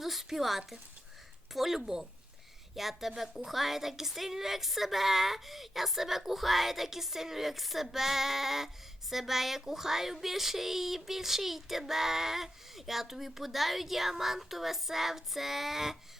буду співати. По-любому. Я тебе кохаю так і сильно, як себе. Я себе кохаю так і сильно, як себе. Себе я кохаю більше і більше і тебе. Я тобі подаю діамантове серце,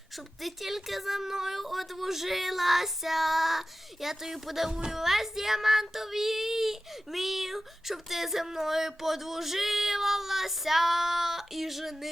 щоб ти тільки за мною одружилася. Я тобі подарую весь діамантовий мір, щоб ти за мною подружилася і женилася.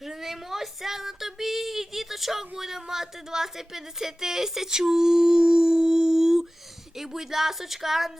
Женимося на тобі, діточок будемо мати 20-50 тисяч. І будь ласочка,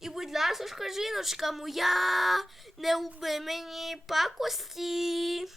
і будь ласочка, жіночка моя, не уби мені пакості.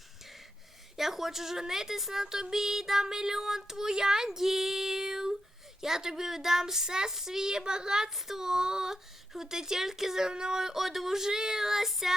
Я хочу женитись на тобі, дам мільйон твояндів. Я тобі дам все своє багатство, щоб ти тільки зі мною одружилася.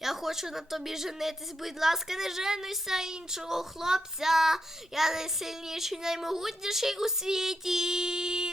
Я хочу на тобі женитись, будь ласка, не женуйся іншого хлопця. Я найсильніший, наймогутніший у світі.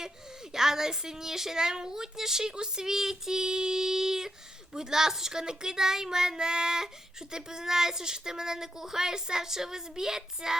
Я найсильніший, наймогутніший у світі. Будь ласочка, не кидай мене, що ти признаєшся, що ти мене не кохаєш, серце розб'ється.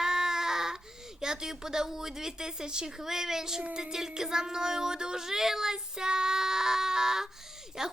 Я тобі подарую дві тисячі гривень, щоб ти тільки за мною одружилася.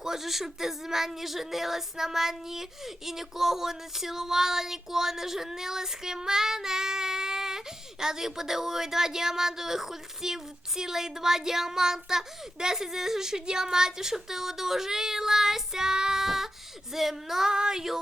Хочу, щоб ти з мене женилась на мені і нікого не цілувала, нікого не женилась крім мене. Я тобі подарую два діамантових кульців, цілих два діаманта, десять тисяч діамантів, щоб ти одружилася зі мною.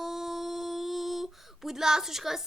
Будь ласочка,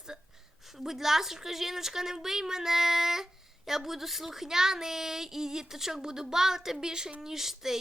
будь ласочка, жіночка, не вбий мене. Я буду слухняний і діточок буду бавити більше, ніж ти.